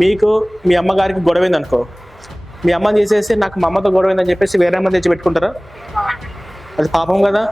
మీకు మీ అమ్మగారికి గొడవైంది అనుకో. మీ అమ్మని చేసేసి నాకు మా అమ్మతో గొడవైందని చెప్పేసి వేరే అమ్మని తెచ్చి పెట్టుకుంటారా? అది పాపం కదా.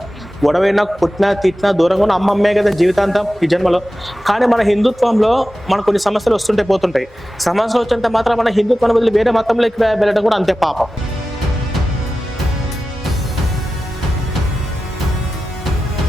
గొడవైనా కొట్టినా తిట్టినా దూరంగా ఉన్న అమ్మ అమ్మే కదా జీవితాంతం ఈ జన్మలో. కానీ మన హిందుత్వంలో మన కొన్ని సమస్యలు వస్తుంటే పోతుంటాయి. సమస్యలు వచ్చినంత మాత్రం మన హిందుత్వం వదిలి వేరే మతంలోకి వెళ్ళడం కూడా అంతే పాపం.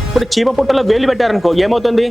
ఇప్పుడు చీమ పుట్టలో వేలు పెట్టారనుకో ఏమవుతుంది?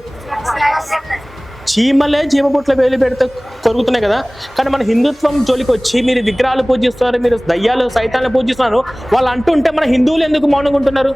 చీమలే చీమ వేలు పెడితే కొరుకుతున్నాయి కదా. కానీ మన హిందుత్వం జోలికి వచ్చి మీరు విగ్రహాలు పూజిస్తున్నారు మీరు దయ్యాలు సైతాన్ని పూజిస్తున్నారు. వాళ్ళు అంటుంటే మన హిందువులు ఎందుకు మౌనంగా ఉంటున్నారు?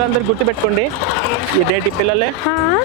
పిల్లలందరూ గుర్తుపెట్టుకోండి. ఈ నేటి పిల్లలే.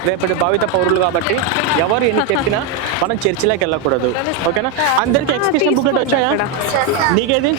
రేపటి భావిత పౌరులు కాబట్టి ఎవరు ఎన్ని చెప్పినా మనం చర్చిలోకి వెళ్ళకూడదు. ఓకేనా? అందరికి ఎక్స్ప్రెషన్ బుక్లెట్ వచ్చాయా? నీకేది?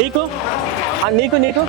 నీకు? నీకు నీకు?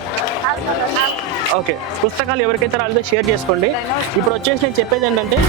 ఓకే. పుస్తకాలు ఎవరికైతే రాలేదో షేర్ చేసుకోండి. ఇప్పుడు వచ్చేసి నేను చెప్పేది ఏంటంటే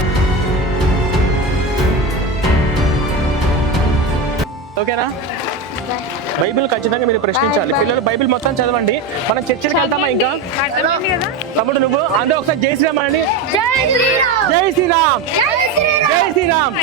ఓకేనా? బైబిల్ ఖచ్చితంగా మీరు ప్రశ్నించాలి. పిల్లలు బైబిల్ మొత్తం చదవండి. మనం చర్చికి వెళ్తామా ఇంకా? తమ్ముడు నువ్వు అందరూ ఒకసారి జై శ్రీరామ్ అండి. జై శ్రీరామ్. జై శ్రీరామ్. జై శ్రీరామ్.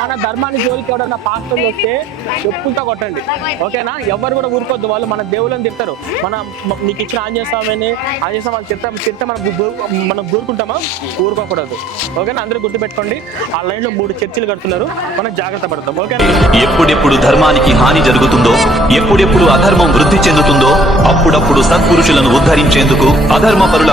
మన ధర్మాన్ని జోలికి ఎవడన్నా పాస్టర్లు వస్తే చెప్పులతో కొట్టండి. ఓకేనా? ఎవరు కూడా ఊరుకోద్దు వాళ్ళు మన దేవుళ్ళని తిడతారు. మన మీకు నీకు ఇచ్చిన ఆంజనేయ స్వామిని ఆంజనేయ స్వామి తిడతా తిడితే మనం మనం ఊరుకుంటామా ఊరుకోకూడదు. ఓకేనా? అందరూ గుర్తుపెట్టుకోండి. ఆ లైన్లో మూడు చర్చిలు కడుతున్నారు. మనం జాగ్రత్త పడతాం. ఓకేనా? ఎప్పుడెప్పుడు ధర్మానికి హాని జరుగుతుందో ఎప్పుడెప్పుడు అధర్మం వృద్ధి చెందుతుందో అప్పుడప్పుడు సత్పురుషులను ఉద్ధరించేందుకు అధర్మపరుల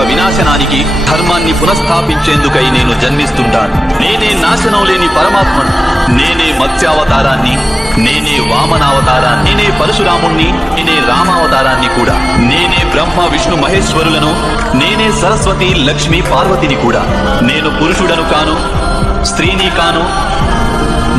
వినాశనానికి ధర్మాన్ని పునఃస్థాపించేందుకై నేను జన్మిస్తుంటాను. నేనే నాశనం లేని పరమాత్మను. నేనే మత్స్యావతారాన్ని నేనే వామనావతారాన్ని నేనే పరశురాముణ్ణి నేనే రామావతారాన్ని కూడా. నేనే బ్రహ్మ విష్ణు మహేశ్వరులను నేనే సరస్వతి లక్ష్మి పార్వతిని కూడా. నేను పురుషుడను కాను స్త్రీని కాను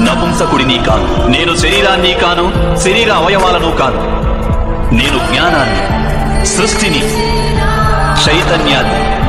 నపుంసకుడిని కాను. నేను శరీరాన్ని కాను శరీర అవయవాలను కాను. నేను జ్ఞానాన్ని సృష్టిని చైతన్యాన్ని.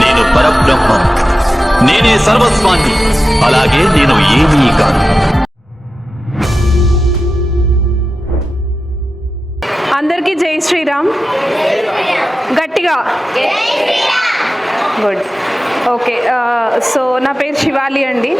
నేను పరబ్రహ్మ నేనే సర్వస్వాన్ని. అలాగే నేను ఏమీ కాను అందరికీ జై శ్రీరామ్. గట్టిగా. గుడ్ ఓకే సో నా పేరు శివాలి అండి.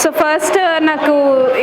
సో ఫస్ట్ uh, నాకు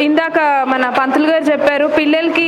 ఇందాక మన పంతులు గారు చెప్పారు పిల్లలకి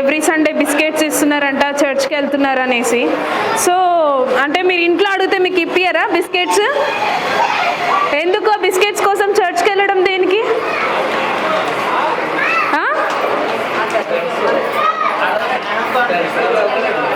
ఎవ్రీ సండే బిస్కెట్స్ ఇస్తున్నారంట చర్చ్కి వెళ్తున్నారు అనేసి. సో అంటే మీరు ఇంట్లో అడిగితే మీకు ఇప్పియరా బిస్కెట్స్ ఎందుకు బిస్కెట్స్ కోసం చర్చ్కి వెళ్ళడం దేనికి ఆ?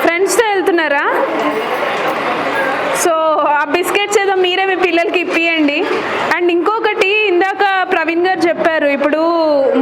ఫ్రెండ్స్తో వెళ్తున్నారా సో ఆ బిస్కెట్స్ ఏదో మీరే మీ పిల్లలకి ఇప్పియండి అండ్ ఇంకొకటి ఇందాక ప్రవీణ్ గారు చెప్పారు ఇప్పుడు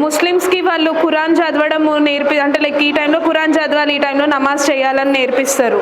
ముస్లిమ్స్కి వాళ్ళు ఖురాన్ చదవడం నేర్పి అంటే లైక్ ఈ టైంలో ఖురాన్ చదవాలి ఈ టైంలో నమాజ్ చేయాలని నేర్పిస్తారు.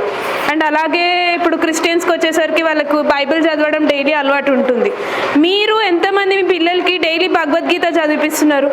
అండ్ అలాగే ఇప్పుడు క్రిస్టియన్స్కి వచ్చేసరికి వాళ్ళకు బైబిల్ చదవడం డైలీ అలవాటు ఉంటుంది. మీరు ఎంతమంది మీ పిల్లలకి డైలీ భగవద్గీత చదివిపిస్తున్నారు?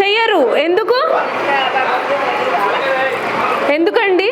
చెయ్యరు. ఎందుకు? ఎందుకండి?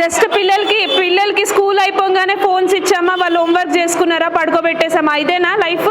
జస్ట్ పిల్లలకి పిల్లలకి స్కూల్ అయిపోగానే ఫోన్స్ ఇచ్చామా? వాళ్ళు హోంవర్క్ చేసుకున్నారా? పడుకోబెట్టేసామా? ఇదేనా లైఫ్?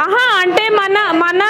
ఆహా అంటే మన మన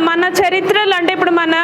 మన చరిత్రలు అంటే ఇప్పుడు మన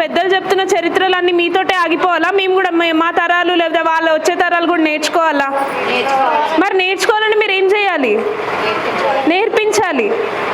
పెద్దలు చెప్తున్న చరిత్రలన్నీ మీతోటే ఆగిపోవాలా? మేము కూడా మే- తరాలు లేదా వాళ్ళ వచ్చే తరాలు కూడా నేర్చుకోవాలా? మరి నేర్చుకోవాలంటే మీరు ఏం చేయాలి? నేర్పించాలి.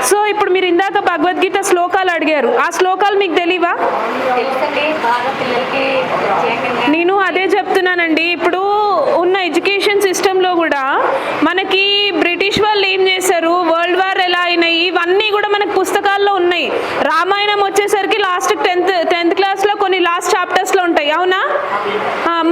సో ఇప్పుడు మీరు ఇందాక భగవద్గీత శ్లోకాలు అడిగారు. ఆ శ్లోకాలు మీకు తెలియవా నేను అదే చెప్తున్నానండి. ఇప్పుడు ఉన్న ఎడ్యుకేషన్ సిస్టంలో కూడా మనకి బ్రిటిష్ వాళ్ళు ఏం చేశారు? వరల్డ్ వార్ ఎలా అయినాయి? ఇవన్నీ కూడా మనకు పుస్తకాల్లో ఉన్నాయి. రామాయణం వచ్చేసరికి లాస్ట్ టెన్త్ టెన్త్ క్లాస్లో కొన్ని లాస్ట్ చాప్టర్స్లో ఉంటాయి. అవునా?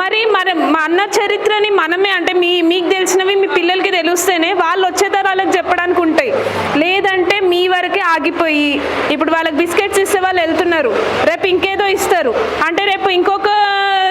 మరి మరి అన్న చరిత్రని మనమే అంటే మీ మీకు తెలిసినవి మీ పిల్లలకి తెలుస్తేనే వాళ్ళు వచ్చే తరాలకు చెప్పడానికి ఉంటాయి. లేదంటే మీ వరకే ఆగిపోయి ఇప్పుడు వాళ్ళకి బిస్కెట్స్ ఇస్తే వాళ్ళు వెళ్తున్నారు. రేపు ఇంకేదో ఇస్తారు. అంటే రేపు ఇంకొక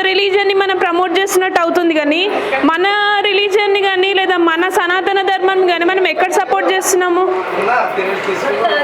రిలీజన్ని మనం ప్రమోట్ చేసినట్టు అవుతుంది కానీ మన రిలీజియన్ని కానీ లేదా మన సనాతన ధర్మాన్ని కానీ మనం ఎక్కడ సపోర్ట్ చేస్తున్నాము?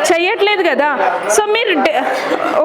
చెయ్యట్లేదు కదా. సో మీరు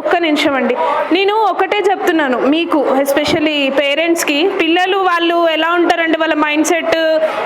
ఒక్క నిమిషం అండి. నేను ఒకటే చెప్తున్నాను మీకు ఎస్పెషల్లీ పేరెంట్స్కి. పిల్లలు వాళ్ళు ఎలా ఉంటారంటే వాళ్ళ మైండ్ సెట్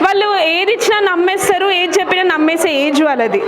వాళ్ళు ఏది ఇచ్చినా నమ్మేస్తారు ఏది చెప్పినా నమ్మేసే ఏజ్ వాళ్ళది.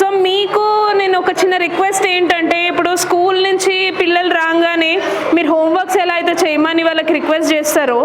సో మీకు నేను ఒక చిన్న రిక్వెస్ట్ ఏంటంటే ఇప్పుడు స్కూల్ నుంచి పిల్లలు రాగానే మీరు హోంవర్క్స్ ఎలా అయితే చేయమని వాళ్ళకి రిక్వెస్ట్ చేస్తారో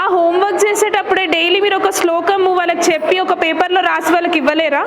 ఆ హోంవర్క్ చేసేటప్పుడే డైలీ మీరు ఒక శ్లోకము వాళ్ళకి చెప్పి ఒక పేపర్లో రాసి వాళ్ళకి ఇవ్వలేరా?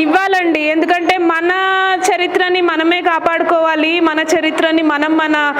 ఇవ్వాలండి. ఎందుకంటే మన చరిత్రని మనమే కాపాడుకోవాలి. మన చరిత్రని మనం మన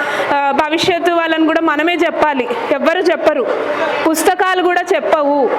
భవిష్యత్తు వాళ్ళని కూడా మనమే చెప్పాలి. ఎవ్వరు చెప్పరు. పుస్తకాలు కూడా చెప్పవు.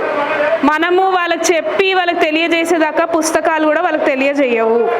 మనము వాళ్ళకి చెప్పి వాళ్ళకి తెలియజేసేదాకా పుస్తకాలు కూడా వాళ్ళకి తెలియజేయవు.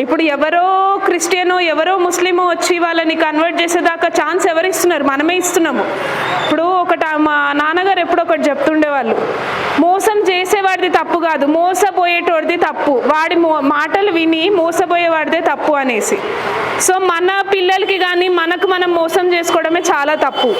ఇప్పుడు ఎవరో క్రిస్టియను ఎవరో ముస్లిము వచ్చి వాళ్ళని కన్వర్ట్ చేసేదాకా ఛాన్స్ ఎవరు ఇస్తున్నారు మనమే ఇస్తున్నాము. ఇప్పుడు ఒకట మా నాన్నగారు ఎప్పుడు ఒకటి చెప్తుండేవాళ్ళు. చేసేవాడిది తప్పు కాదు. మోసపోయేటోడిది తప్పు. వాడి మో మాటలు విని మోసపోయేవాడిదే తప్పు అనేసి. సో మన పిల్లలకి కానీ మనకు మనం మోసం చేసుకోవడమే చాలా తప్పు.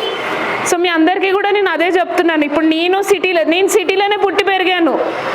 సో మీ అందరికీ కూడా నేను అదే చెప్తున్నాను. ఇప్పుడు నేను సిటీలో నేను సిటీలోనే పుట్టి పెరిగాను.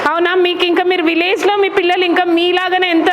అవునా? మీకు ఇంకా మీరు విలేజ్లో మీ పిల్లలు ఇంకా మీలాగానే ఎంత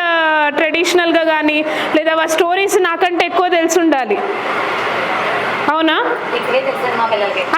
ట్రెడిషనల్గా కానీ లేదా ఆ స్టోరీస్ నాకంటే ఎక్కువ తెలిసి ఉండాలి. అవునా?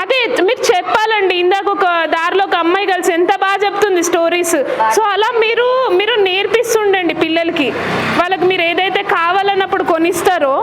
అదే మీరు చెప్పాలండి. ఇందాక ఒక దారిలో ఒక అమ్మాయి కలిసి ఎంత బాగా చెప్తుంది స్టోరీస్. సో అలా మీరు మీరు నేర్పిస్తుండండి పిల్లలకి. వాళ్ళకి మీరు ఏదైతే కావాలన్నప్పుడు కొనిస్తారో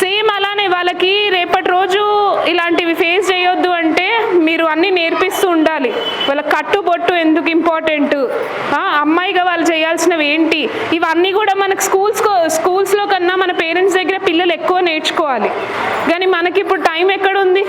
సేమ్ అలానే వాళ్ళకి రేపటి రోజు ఇలాంటివి ఫేస్ చేయొద్దు అంటే మీరు అన్నీ నేర్పిస్తూ ఉండాలి. వాళ్ళ కట్టుబొట్టు ఎందుకు ఇంపార్టెంట్? అమ్మాయిగా వాళ్ళు చేయాల్సినవి ఏంటి? ఇవన్నీ కూడా మనకు స్కూల్స్ స్కూల్స్లో కన్నా మన పేరెంట్స్ దగ్గర పిల్లలు ఎక్కువ నేర్చుకోవాలి. కానీ మనకి ఇప్పుడు టైం ఎక్కడ ఉంది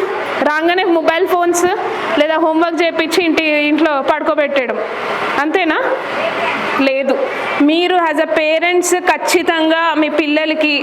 రాగానే మొబైల్ ఫోన్స్ లేదా హోంవర్క్ చేయించి ఇంటి ఇంట్లో పడుకోబెట్టేయడం. అంతేనా? లేదు. మీరు యాజ్ అ పేరెంట్స్ ఖచ్చితంగా మీ పిల్లలకి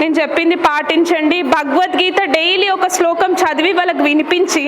నేను చెప్పింది పాటించండి. భగవద్గీత డైలీ ఒక శ్లోకం చదివి వాళ్ళకి వినిపించి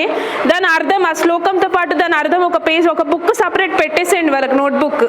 దాని అర్థం ఆ శ్లోకంతో పాటు దాని అర్థం ఒక పేజ్ ఒక బుక్ సపరేట్ పెట్టేసేయండి వాళ్ళకి నోట్బుక్.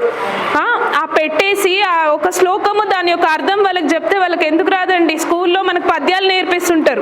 ఆ పెట్టేసి ఆ ఒక శ్లోకము దాని యొక్క అర్థం వాళ్ళకి చెప్తే వాళ్ళకి ఎందుకు రాదు రాదండి స్కూల్లో మనకు పద్యాలు నేర్పిస్తుంటారు.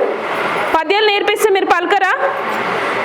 పద్యాలు నేర్పిస్తే మీరు పలకరా?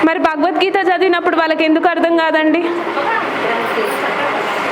మరి భగవద్గీత చదివినప్పుడు వాళ్ళకి ఎందుకు అర్థం కాదండి?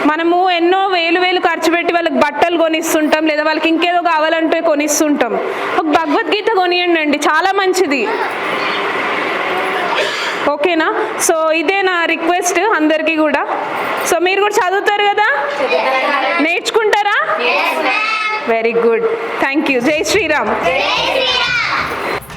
మనము ఎన్నో వేలు వేలు ఖర్చు పెట్టి వాళ్ళకి బట్టలు కొనిస్తుంటాం లేదా వాళ్ళకి ఇంకేదో కావాలంటే కొనిస్తుంటాం. ఒక భగవద్గీత కొనియండి అండి చాలా మంచిది. ఓకేనా? సో ఇదే నా రిక్వెస్ట్ అందరికీ కూడా. సో మీరు కూడా చదువుతారు కదా? నేర్చుకుంటారా. వెరీ గుడ్ థ్యాంక్ యూ జై శ్రీరామ్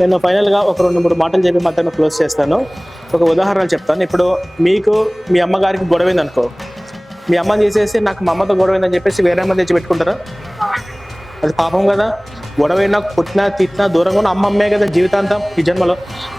నేను ఫైనల్గా ఒక రెండు మూడు మాటలు చెప్పి మాత్రమే క్లోజ్ చేస్తాను. ఒక ఉదాహరణ చెప్తాను. ఇప్పుడు మీకు మీ అమ్మగారికి గొడవైంది అనుకో మీ అమ్మ చేసేసి నాకు మా అమ్మతో గొడవైందని చెప్పేసి వేరే అమ్మ తెచ్చి పెట్టుకుంటారా? అది పాపం కదా. గొడవైనా కొట్టినా తిట్టినా దూరంగా ఉన్న అమ్మ అమ్మే కదా జీవితాంతం ఈ జన్మలో.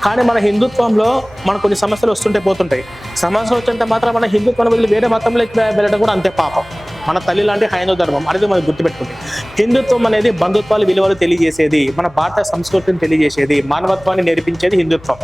కానీ మన హిందుత్వంలో మన కొన్ని సమస్యలు వస్తుంటే పోతుంటాయి. సమస్యలు వచ్చినంత మాత్రం మన హిందుత్వం వదిలి వేరే మతంలోకి వెళ్ళడం కూడా అంతే పాపం. మన తల్లి లాంటి హైందవ ధర్మం అనేది మనం గుర్తుపెట్టుకుంది హిందుత్వం అనేది బంధుత్వాలు విలువలు తెలియజేసేది మన భారత సంస్కృతిని తెలియజేసేది మానవత్వాన్ని నేర్పించేది హిందుత్వం.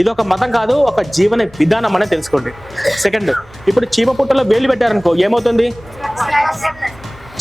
ఇది ఒక మతం కాదు ఒక జీవన విధానం అనేది తెలుసుకోండి. సెకండ్ ఇప్పుడు చీమ పుట్టలో వేలు పెట్టారనుకో ఏమవుతుంది?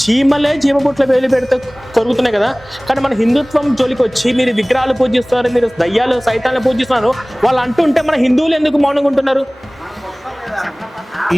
చీమలే చీమ వేలు పెడితే కొరుగుతున్నాయి కదా. కానీ మన హిందుత్వం జోలికి వచ్చి మీరు విగ్రహాలు పూజిస్తారు మీరు దయ్యాలు సైతాన్ని పూజిస్తున్నారు. వాళ్ళు అంటుంటే మన హిందువులు ఎందుకు మౌనంగా ఉంటున్నారు?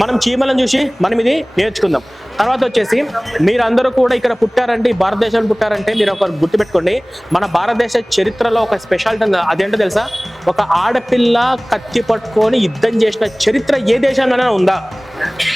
మనం చీమలను చూసి మనం ఇది నేర్చుకుందాం. తర్వాత వచ్చేసి మీరందరూ కూడా ఇక్కడ పుట్టారంటే ఈ భారతదేశంలో పుట్టారంటే మీరు ఒక గుర్తుపెట్టుకోండి. మన భారతదేశ చరిత్రలో ఒక స్పెషాలిటీ ఉంది? అదేంటో తెలుసా? ఒక ఆడపిల్ల కత్తి పట్టుకొని యుద్ధం చేసిన చరిత్ర ఏ దేశంలోనైనా ఉందా?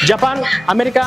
జపాన్ అమెరికా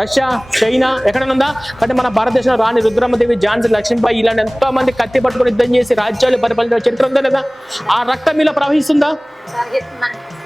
రష్యా చైనా ఎక్కడనుందా? ఉందా అంటే మన భారతదేశంలో రాణి రుద్రమ్మదేవి ఝాన్సీ లక్ష్మీబాయి ఇలాంటి ఎంతో మంది కత్తి పట్టుకుని యుద్ధం చేసి రాజ్యాలు పరిపాలించిన చరిత్ర ఉందా లేదా? ఆ రక్తం మీలో ప్రవహిస్తుందా?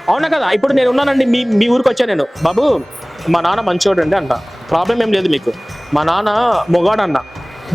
అవునా కదా? ఇప్పుడు నేను ఉన్నానండి మీ మీ ఊరికి వచ్చాను నేను. బాబు మా నాన్న మంచోడు అండి అంట. ప్రాబ్లం ఏం లేదు మీకు. మా నాన్న మొగాడు అన్న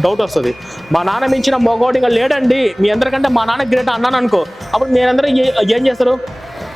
డౌట్ వస్తుంది. మా నాన్న మించిన మొగాడు ఇంకా లేడండి. మీ అందరికంటే మా నాన్న గ్రేట్ అన్నాను అనుకో. అప్పుడు మీరందరూ ఏ- ఏం చేస్తారు?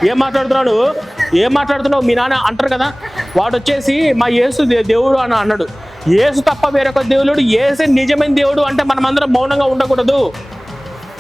ఏం మాట్లాడుతున్నాడు? ఏం మాట్లాడుతున్నావు? మీ నాన్న అంటారు కదా. వాడు వచ్చేసి మా యేసు దే- దేవుడు అని అన్నాడు. యేసు తప్ప వేరొక దేవుడు ఏసే నిజమైన దేవుడు అంటే మనమందరం మౌనంగా ఉండకూడదు.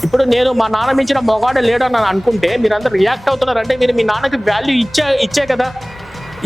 ఇప్పుడు నేను మా నాన్న మించిన మొగాడు లేడు అని అనుకుంటే మీరందరూ రియాక్ట్ అవుతున్నారంటే మీరు మీ నాన్నకి వాల్యూ ఇచ్చే ఇచ్చే కదా.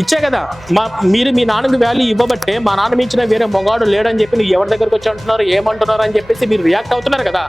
ఇచ్చే కదా. మా మీరు మీ నాన్నకు వాల్యూ ఇవ్వబట్టే మా నాన్న మీ ఇచ్చిన వేరే మొగాడు లేడని చెప్పి నువ్వు ఎవరి దగ్గరకు వచ్చి అంటున్నారు ఏమంటున్నారు అని చెప్పేసి మీరు రియాక్ట్ అవుతున్నారు కదా.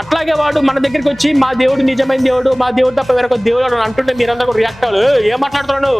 అట్లాగే వాడు మన దగ్గరికి వచ్చి మా దేవుడు నిజమైన దేవుడు మా దేవుడు తప్ప వేరొక దేవుడు అని అంటుంటే మీరందరూ రియాక్ట్ అవ్వరు ఏం మాట్లాడుతున్నాడు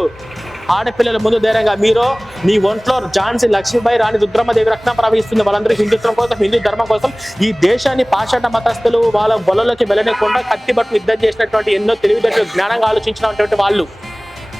ఆడపిల్లల ముందు ధైర్యంగా మీరు మీ ఒంట్లో ఝాన్సీ లక్ష్మీబాయి రాణి రుద్రమ్మదేవి రక్తం ప్రవహిస్తుంది. వాళ్ళందరూ హిందుత్వం కోసం హిందూ ధర్మం కోసం ఈ దేశాన్ని పాషాట మతస్థులు వాళ్ళ బొలలోకి వెళ్ళనికుండా కత్తి బట్టు యుద్ధం చేసినటువంటి ఎన్నో తెలివితేటలు జ్ఞానంగా ఆలోచించినటువంటి వాళ్ళు.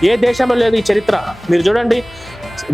ఏ దేశంలో లేదు ఈ చరిత్ర? మీరు చూడండి.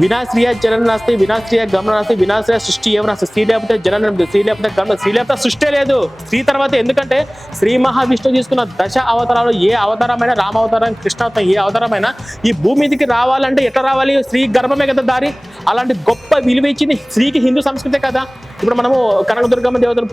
వినాశ్రియ జనం నాస్తి వినాశ్రియ గమన రాస్తే వినాశ్రియ సృష్టి ఏమో రాస్తే స్త్రీ లేకపోతే జనం స్త్రీ లేకపోతే గమనం స్త్రీ లేకపోతే సృష్టి లేదు. స్త్రీ తర్వాత ఎందుకంటే శ్రీ మహావిష్ణువు తీసుకున్న దశ అవతారాలు ఏ అవతారమైనా రామ అవతారం కృష్ణ అవతారం ఏ అవతారమైనా ఈ భూమి మీదకి రావాలంటే ఎట్లా రావాలి? స్త్రీ గర్భమే కదా దారి. అలాంటి గొప్ప విలువ ఇచ్చింది స్త్రీకి హిందూ సంస్కృతే కదా. ఇప్పుడు మనము కనకదుర్గమ్మ దేవతను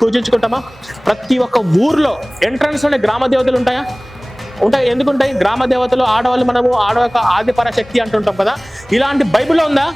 పూజించుకుంటామా? ప్రతి ఒక్క ఊర్లో ఎంట్రన్స్లోనే గ్రామ దేవతలు ఉంటాయా? ఉంటాయి. ఎందుకు ఉంటాయి గ్రామ దేవతలు ఆడవాళ్ళు మనము ఆడవాళ్ళ ఆదిపర శక్తి అంటుంటాం కదా. ఇలాంటి బైబిల్లో ఉందా?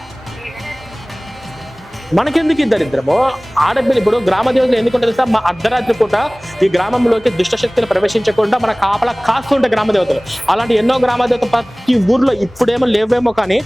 మనకెందుకు ఈ దరిద్రము? ఆడపిల్ల ఇప్పుడు గ్రామ దేవతలు ఎందుకు ఉంటుంది సార్ మా అర్ధరాత్రి పూట ఈ గ్రామంలోకి దుష్ట శక్తులు ప్రవేశించకుండా మన కాపలా కాస్తుంటే గ్రామ దేవతలు. అలాంటి ఎన్నో గ్రామ దేవత ప్రతి ఊర్లో ఇప్పుడేమో లేవేమో కానీ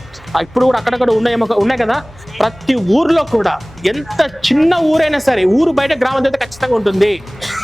ఇప్పుడు కూడా అక్కడక్కడ ఉన్నాయేమో ఉన్నాయి కదా? ప్రతి ఊర్లో కూడా ఎంత చిన్న ఊరైనా సరే ఊరు బయట గ్రామ దేవత ఖచ్చితంగా ఉంటుంది.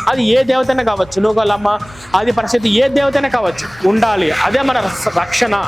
అది ఏ దేవతైనా కావచ్చు. నూగలమ్మ అది పరిస్థితి ఏ దేవతైనా కావచ్చు. ఉండాలి. అదే మన రక్షణ.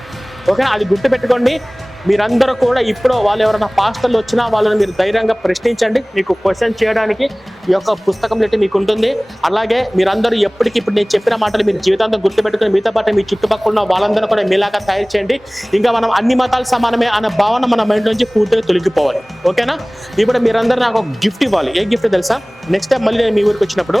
ఓకేనా? అది గుర్తుపెట్టుకోండి. మీరందరూ కూడా ఇప్పుడు వాళ్ళు ఎవరైనా పాస్టర్లు వచ్చినా వాళ్ళని మీరు ధైర్యంగా ప్రశ్నించండి. మీకు క్వశ్చన్ చేయడానికి ఈ యొక్క పుస్తకం అయితే మీకు ఉంటుంది. అలాగే మీరందరూ ఎప్పటికి ఇప్పుడు నేను చెప్పిన మాటలు మీరు జీవితాంతం గుర్తుపెట్టుకుని మీతో పాటు మీ చుట్టుపక్కల ఉన్న వాళ్ళందరూ కూడా మీలాగా తయారు చేయండి. ఇంకా మనం అన్ని మతాలు సమానమే అనే భావన మన మైండ్ నుంచి పూర్తిగా తొలగిపోవాలి. ఓకేనా? ఇప్పుడు మీరందరూ నాకు ఒక గిఫ్ట్ ఇవ్వాలి. ఏ గిఫ్ట్ తెలుసా? నెక్స్ట్ టైం మళ్ళీ నేను మీ ఊరికి వచ్చినప్పుడు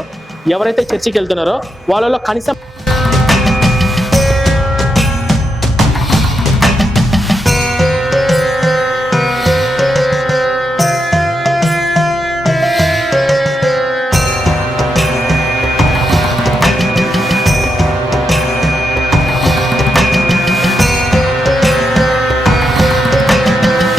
ఎవరైతే చర్చికి వెళ్తున్నారో వాళ్ళలో కనీసం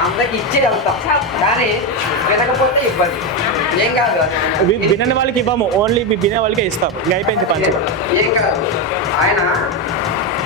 అందరికి ఇచ్చి వెళ్తాం కానీ వినకపోతే ఇబ్బంది ఏం కాదు వినని వాళ్ళకి ఇవ్వము. ఓన్లీ వినే వాళ్ళకే ఇస్తాం. ఇంకా అయిపోయింది పంచడం ఏం కాదు. ఆయన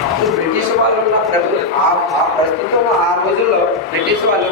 అప్పుడు బ్రిటిష్ వాళ్ళు ఉన్న ప్రభు ఆ ఆ పరిస్థితుల్లో ఆ రోజుల్లో బ్రిటిష్ వాళ్ళు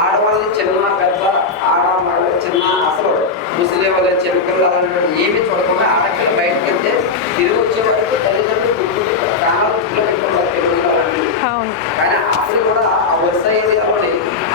ఆడవాళ్ళని చిన్న పెద్ద ఆడ మగ చిన్న అసలు ముసలి వాళ్ళ చిన్న పిల్లలు ఏమి చూడకుండా ఆడపిల్ల బయటకు వెళ్తే తిరిగి వచ్చే వరకు తల్లిదండ్రులు గుర్తు ప్రాణాలు గుర్తులో పెట్టుకున్నారు కానీ అప్పుడు కూడా ఆ వరుస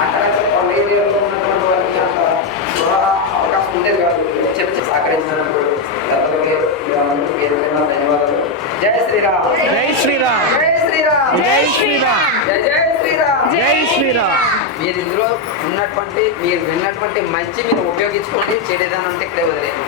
ఏరియాలోని అక్కడక్కడ కొండ ఏరియాలో ఉన్నటువంటి వారికి అంత గృహ అవకాశం ఉండేది కాదు సహకరించినప్పుడు పెద్దలకి ధన్యవాదాలు. జై శ్రీరామ్. జై శ్రీరామ్. జై శ్రీరామ్. జై శ్రీరామ్. జై జై శ్రీరామ్. జై శ్రీరామ్. మీరు ఇందులో ఉన్నటువంటి మీరు విన్నటువంటి మంచి మీరు ఉపయోగించుకోండి. చెడు ఏదైనా ఉంటే ఇక్కడే వదిలేదు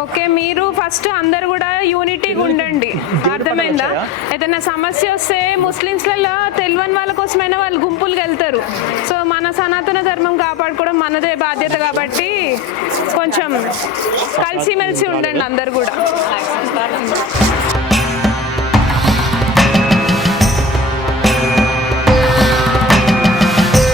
ఓకే మీరు ఫస్ట్ అందరు కూడా యూనిటీగా ఉండండి. అర్థమైందా? ఏదైనా సమస్య వస్తే ముస్లిమ్స్లలో తెలియని వాళ్ళ కోసమైనా వాళ్ళు గుంపులుగా వెళ్తారు సో మన సనాతన ధర్మం కాపాడుకోవడం మనదే బాధ్యత కాబట్టి కొంచెం కలిసిమెలిసి ఉండండి అందరు కూడా.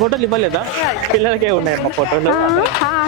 ఫోటోలు ఇవ్వలేదా? పిల్లలకే ఉన్నాయి మా ఫోటోలు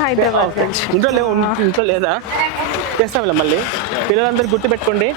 హైదరాబాద్ ఇంట్లో లేవు ఇంట్లో లేదా? చేస్తాంలే మళ్ళీ. పిల్లలందరూ గుర్తుపెట్టుకోండి.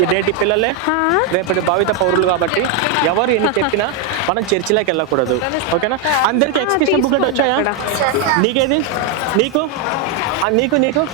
ఈ నేటి పిల్లలే. రేపటి భావిత పౌరులు కాబట్టి ఎవరు ఎన్ని చెప్పినా మనం చర్చిలోకి వెళ్ళకూడదు. ఓకేనా? అందరికి ఎక్స్క్రిప్షన్ బుక్లెట్ వచ్చాయా? నీకేది? నీకు? నీకు నీకు?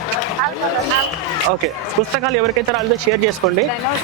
ఓకే. పుస్తకాలు ఎవరికైతే వాళ్ళతో షేర్ చేసుకోండి.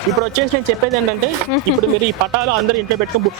ఇప్పుడు వచ్చేసి నేను చెప్పేది ఏంటంటే ఇప్పుడు మీరు ఈ పటాలు అందరూ ఇంట్లో పెట్టుకుని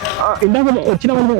ఇందాక వచ్చిన వాళ్ళు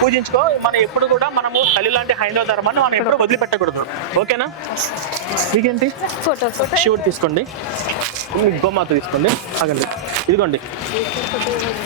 పూజించుకో. మనం ఎప్పుడు కూడా మనము తల్లి లాంటి హైందవ ధర్మాన్ని మనం ఎప్పుడు వదిలిపెట్టకూడదు. ఓకేనా? మీకేంటి? ఫోటో శివుడు తీసుకోండి. మీ గోమాత తీసుకోండి. ఆగండి. ఇదిగోండి.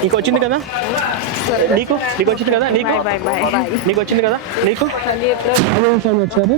నీకు వచ్చింది కదా? నీకు? నీకు వచ్చింది కదా? నీకు. నీకు వచ్చింది కదా? నీకు? ఆంజనేయ స్వామి వచ్చారు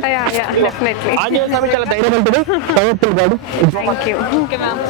డెఫినెట్లీ ఆంజనేయ స్వామి చాలా ధైర్యవంతుడు పవర్ఫుల్ గాడు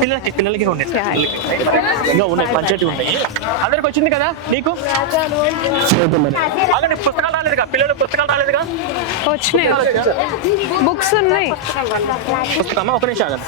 పిల్లలకి పిల్లలకి ఉన్నాయి. ఇంకా ఉన్నాయి పంచటి ఉన్నాయి. అందరికి వచ్చింది కదా? నీకు? అలాగే పుస్తకాలు రాలేదుగా. పిల్లలు పుస్తకాలు రాలేదుగా? వచ్చినాయి. బుక్స్ ఉన్నాయి. పుస్తకమా? ఒక నిమిషం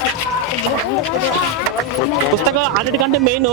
పుస్తకం అన్నిటికంటే నేను.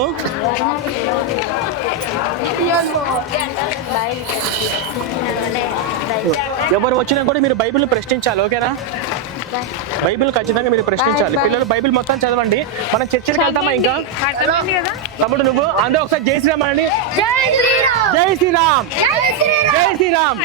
ఎవరు వచ్చినా కూడా మీరు బైబిల్ ప్రశ్నించాలి ఓకేనా? బైబిల్ ఖచ్చితంగా మీరు ప్రశ్నించాలి. పిల్లలు బైబిల్ మొత్తం చదవండి. మనం చర్చలకు వెళ్తామా ఇంకా? తమ్ముడు నువ్వు అందరూ ఒకసారి జై శ్రీరామ్ అండి జై శ్రీరామ్. జై శ్రీరామ్.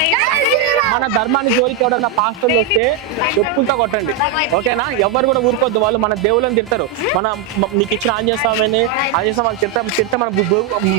మన ధర్మాన్ని జోలికి ఎవడన్నా పాస్టర్లు వస్తే చెప్పులతో కొట్టండి. ఓకేనా? ఎవరు కూడా ఊరుకోవద్దు. వాళ్ళు మన దేవుళ్ళని తిడతారు. మన నీకు ఇచ్చిన ఆంజనేయ స్వామిని ఆంజనేయ స్వామి తిడతా తిడితే మనం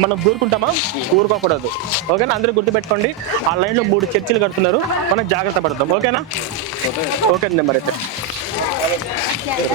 మనం ఊరుకుంటామా? ఊరుకోకూడదు. ఓకేనా? అందరూ గుర్తుపెట్టుకోండి. ఆ లైన్లో మూడు చర్చిలు కడుతున్నారు. మనం జాగ్రత్త పడతాం. ఓకేనా? ఓకే అండి మరి.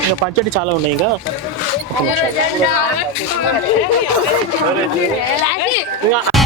ఇంకా పంచటి చాలా ఉన్నాయి ఇంకా ఇంకా